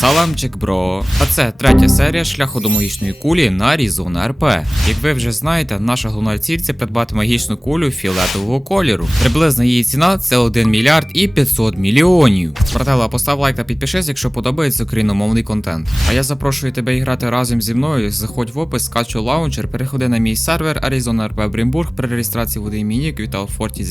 Саламчик, бро. А це третя серія шляху до магічної кулі на Різона РП. Як ви вже знаєте, наша головна ціль це придбати магічну кулю фіолетового кольору. Приблизна її ціна це 1 мільярд і 500 мільйонів. Братела, постав лайк та підпишись, якщо подобається україномовний контент. А я запрошую тебе грати разом зі мною. Заходь в опис, скачу лаунчер, переходи на мій сервер Arizona RP Брімбург. При реєстрації води мій Вітал Фортіс,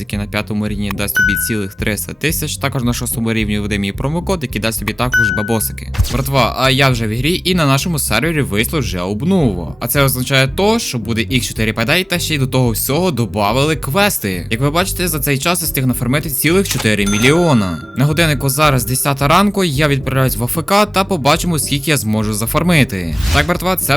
який на п'ятому рівні дасть тобі цілих 300 тисяч. Також на шостому рівні введи мій промокод, який дасть тобі також бабосики. Братва, а я вже в грі і на нашому сервері вийшло вже обнова. А це означає то, що буде X4 Payday та ще й до того всього додавали квести. Як ви бачите, за цей час я встиг нафармити цілих 4 мільйона. На годиннику зараз 10 ранку, я відправляюсь в АФК та побачимо, скільки я зможу зафармити. Так, братва, це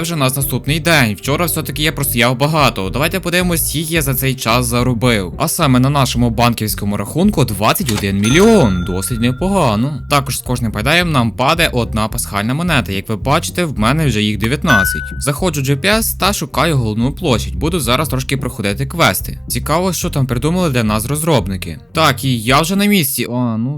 вже у нас наступний день. Вчора все-таки я простояв багато. Давайте подивимось, скільки я за цей час заробив. А саме на нашому банківському рахунку 21 мільйон. Досить непогано. Також з кожним пайдаєм нам падає одна пасхальна монета. Як ви бачите, в мене вже їх 19. Заходжу в GPS та шукаю головну площадь. Буду зараз трошки проходити квести. Цікаво, що там придумали для нас розробники. Так, і я вже на місці. А, ну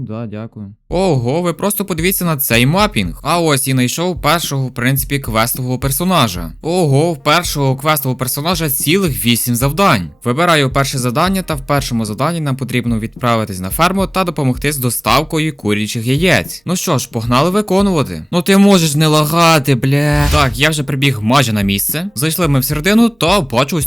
да, дякую. Ого, ви просто подивіться на цей мапінг. А ось і знайшов першого, в принципі, квестового персонажа. Ого, в першого квестового персонажа цілих 8 завдань. Вибираю перше завдання, та в першому завданні нам потрібно відправитись на ферму та допомогти з доставкою курячих яєць. Ну що ж, погнали виконувати. Ну ти можеш не лагати, бля. Так, я вже прибіг майже на місце. Зайшли ми всередину та бачу ось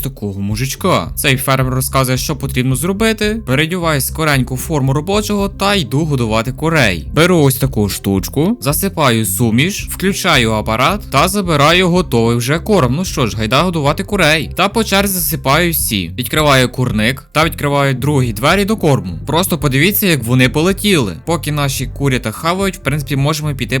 такого мужичка. Цей фермер розказує, що потрібно зробити. Передіваю скореньку форму робочого та йду годувати курей. Беру ось таку штучку, засипаю суміш, включаю апарат та забираю готовий вже корм. Ну що ж, гайда годувати курей. Та по черзі засипаю всі. Відкриваю курник та відкриваю другі двері до корму. Просто подивіться, як вони полетіли. Поки наші курята хавають, в принципі, можемо піти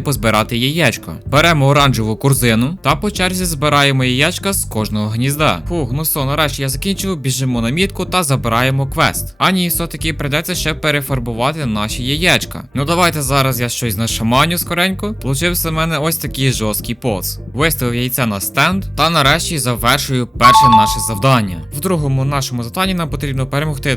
позбирати яєчко. Беремо оранжеву корзину та по черзі збираємо яєчка з кожного гнізда. Фух, ну все, нарешті я закінчив, біжимо на мітку та забираємо квест. А ні, все-таки придеться ще перефарбувати наші яєчка. Ну давайте зараз я щось нашаманю скоренько. Получився в мене ось такий жорсткий поц. Виставив яйця на стенд та нарешті завершую перше наше завдання. В другому нашому завданні нам потрібно перемогти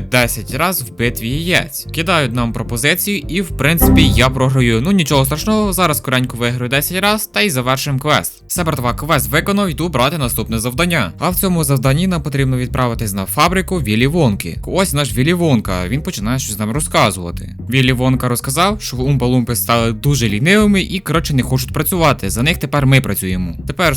10 разів в битві яєць. Кидають нам пропозицію, і в принципі я програю. Ну нічого страшного, зараз скоренько виграю 10 разів та й завершуємо квест. Все, братва, квест виконав, йду брати наступне завдання. А в цьому завданні нам потрібно відправитись на фабрику Вілі Вонки. Ось наш Вілі Вонка, він починає щось нам розказувати. Вілі Вонка розказав, що умпа-лумпи стали дуже лінивими і коротше не хочуть працювати. За них тепер ми працюємо. Тепер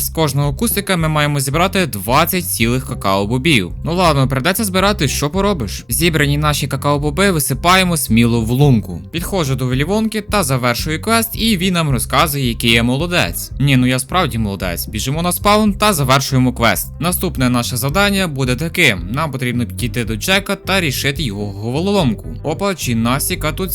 з кожного кустика ми маємо зібрати 20 цілих какао-бобів. Ну ладно, придеться збирати, що поробиш. Зібрані наші какао-боби висипаємо сміло в лунку. Підходжу до Вілівонки та завершую квест, і він нам розказує, який я молодець. Ні, ну я справді молодець. Біжимо на спаун та завершуємо квест. Наступне наше завдання буде таким: нам потрібно підійти до Джека та рішити його головоломку. Опа, чи насіка тут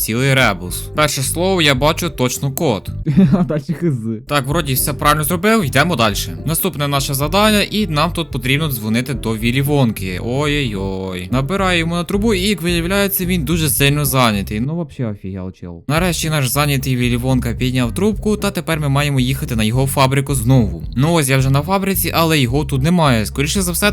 цілий ребус. Перше слово я бачу точно код. А далі хз. Так, вроді все правильно зробив, йдемо далі. Наступне наше завдання, і нам тут потрібно дзвонити до Вілі Вонки. Ой-ой-ой. Набираємо на трубу, і як виявляється, він дуже сильно зайнятий. Ну, вообще офігел, чел. Нарешті наш зайнятий Вілі Вонка підняв трубку, та тепер ми маємо їхати на його фабрику знову. Ну ось я вже на фабриці, але його тут немає. Скоріше за все,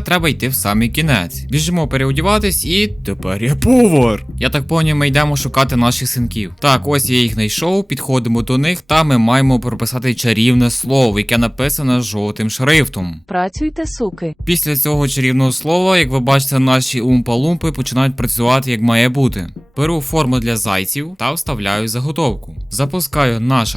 треба йти в самий кінець. Біжимо переодіватись, і тепер я повар. Я так поняв, ми йдемо шукати наших синків. Так, ось я їх знайшов, підходимо до них, та ми маємо прописати чарівне слово, яке написане жовтим шрифтом. Працюйте, суки. Після цього чарівного слова, як ви бачите, наші умпа-лумпи починають працювати як має бути. Беру форму для зайців та вставляю заготовку. Запускаю наш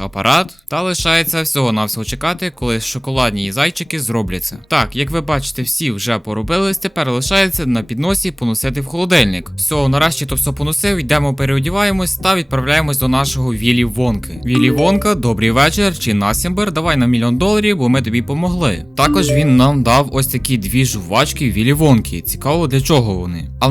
апарат та лишається всього навсього чекати, коли шоколадні зайчики зробляться. Так, як ви бачите, всі вже поробились, тепер лишається на підносі поносити в холодильник. Все, нарешті то все поносив, йдемо переодіваємось та відправляємось до нашого Вілі Вонки. Вілі Вонка, добрий вечір, чи Насімбер, давай на мільйон доларів, бо ми тобі помогли. Також він нам дав ось такі дві жувачки Вілі Вонки. Цікаво для чого вони. А в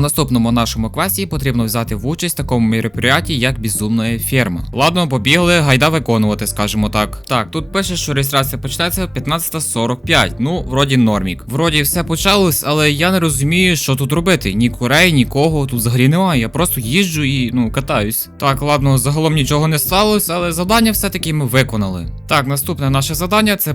наступному нашому квесті потрібно взяти в участь в такому мероприятті, як безумна ферма. Ладно, побігли, гайда виконувати, скажімо так. Так, тут пише, що реєстрація почнеться 15.45. Ну, вроді нормік. Вроді все почалось, але я не розумію, що тут робити. Ні курей, нікого тут взагалі немає. Я просто їжджу і ну катаюсь. Так, ладно, загалом нічого. Нічого не сталося, але завдання все-таки ми виконали. Так, наступне наше завдання це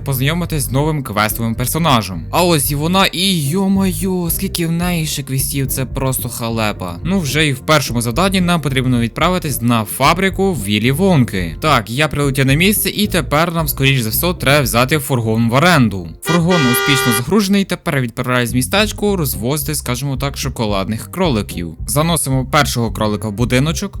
познайомитись з новим квестовим персонажем. А ось і вона, і йо-майо, скільки в неї ще квестів, це просто халепа. Ну, вже і в першому завданні нам потрібно відправитись на фабрику Вілі Вонки. Так, я прилетів на місце, і тепер нам, скоріш за все, треба взяти фургон в оренду. Фургон успішно загружений, тепер відправляю з містечку розвозити, скажімо так, шоколадних кроликів. Заносимо першого кролика в будиночок,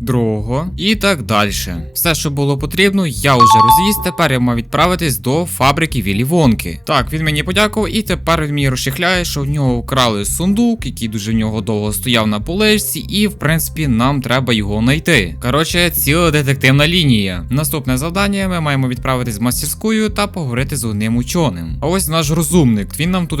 другого і так далі. Все, що було потрібно, я вже розвіз. Тепер я мав відправитись до фабрики Вілі Вонки. Так, він мені подякував, і тепер він мені розчехляє, що в нього вкрали сундук, який дуже в нього довго стояв на поличці, і в принципі нам треба його знайти. Коротше, ціла детективна лінія. Наступне завдання ми маємо відправитись в мастерськую та поговорити з одним ученим. А ось наш розумник. Він нам тут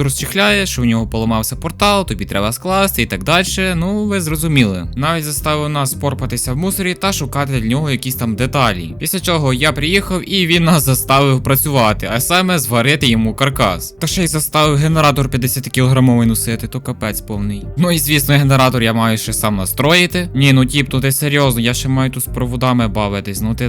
розчехляє, що в нього поламався портал, тобі треба скласти і так далі. Ну, ви зрозуміли. Навіть заставив нас порпатися в мусорі та шукати для нього якісь там деталі. Після чого я приїхав і він нас заставив працювати, а саме зварити йому каркас. Та ще й заставив генератор 50 кілограмовий носити, то капець повний. Ну і звісно, генератор я маю ще сам настроїти. Ні, ну тіп, ну серйозно, я ще маю тут з проводами бавитись, ну ти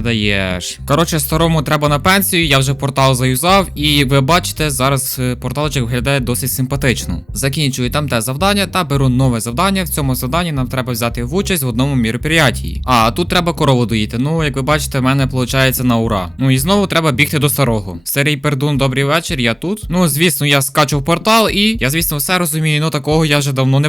даєш. Коротше, старому треба на пенсію, я вже портал заюзав, і ви бачите, зараз е, порталчик виглядає досить симпатично. Закінчую там те завдання та беру нове завдання. В цьому завданні нам треба взяти в участь в одному мероприятії. А тут треба корову доїти. Ну, як ви бачите, в мене виходить на ура. Ну і знову треба бігти до старого. Старий пердун, добрий вечір, я тут. Ну, звісно, я скачу в портал, і я, звісно, все розумію, ну такого я вже давно не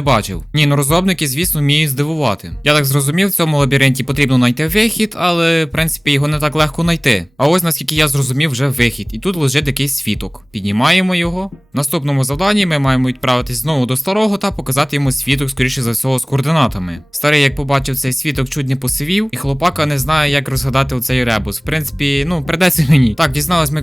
бачив. Ні, ну розробники, звісно, вміють здивувати. Я так зрозумів, в цьому лабіринті потрібно знайти вихід, але в принципі його не так легко знайти. А ось наскільки я зрозумів, вже вихід. І тут лежить якийсь світок. Піднімаємо його. В наступному завданні ми маємо відправитись знову до старого та показати йому світок, скоріше за всього, з координатами. Старий, як побачив цей світок, чуть не посивів, і хлопака не знає, як розгадати оцей ребус. В принципі, ну, придеться мені. Так, дізнались ми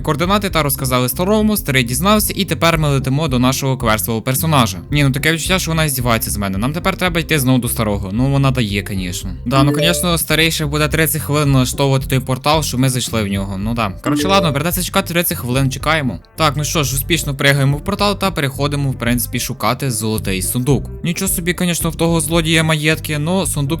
координати та розказали старому, старий дізнався, і тепер ми летимо до нашого квестового персонажа. Ні, ну таке відчуття, що вона здівається з мене. Нам тепер треба йти знову до старого. Ну вона дає, звісно. Да, ну звісно, старий буде 30 хвилин налаштовувати той портал, що ми зайшли в нього. Ну да. Коротше, ладно, придеться чекати 30 хвилин, чекаємо. Так, ну що ж, успішно пригаємо в портал та переходимо, в принципі, шукати золотий сундук. Нічого собі, звісно, в того злодія маєтки, но сундук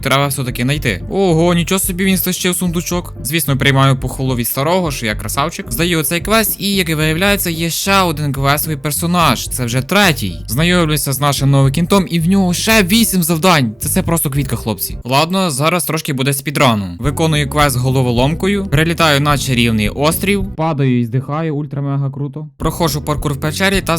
треба все-таки знайти. Ого, нічого собі він стащив сундучок. Звісно, приймаю похвалу від старого, що я красавчик. Здаю цей квест, і як і виявляється, є ще один квестовий персонаж. Це вже третій. Знайомлюся з нашим новим кінтом, і в нього ще вісім завдань. Це це просто квітка, хлопці. Ладно, зараз трошки буде спідрану. Виконую квест головоломкою, прилітаю на чарівний острів, Падаю і здихаю, ультра мега круто. Проходжу паркур в печері та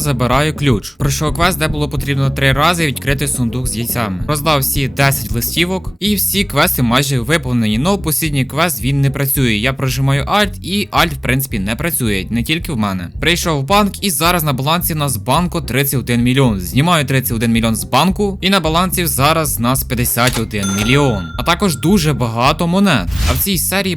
забираю ключ. Пройшов квест, де було потрібно три рази відкрити сундук з яйцями. Роздав всі 10 листівок, і всі квести майже виповнені. Но послідній квест він не працює. Я прожимаю Alt, і Alt, в принципі, не працює, не тільки в мене. Прийшов в банк, і зараз на балансі у нас банку 31 мільйон. Знімаю 31 мільйон з банку, і на балансі зараз нас 51 мільйон. А також дуже багато монет. А в цій серії,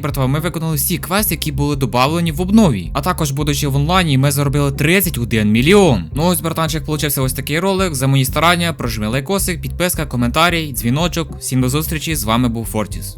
братва, ми виконали всі квести, які були додавлені в обнові. А також, будучи в онлайні, ми заробили 31 мільйон. Ну ось, братанчик, получився ось такий ролик. За мої старання, прожми лайкосик, підписка, коментарій, дзвіночок. Всім до зустрічі. З вами був Фортіс.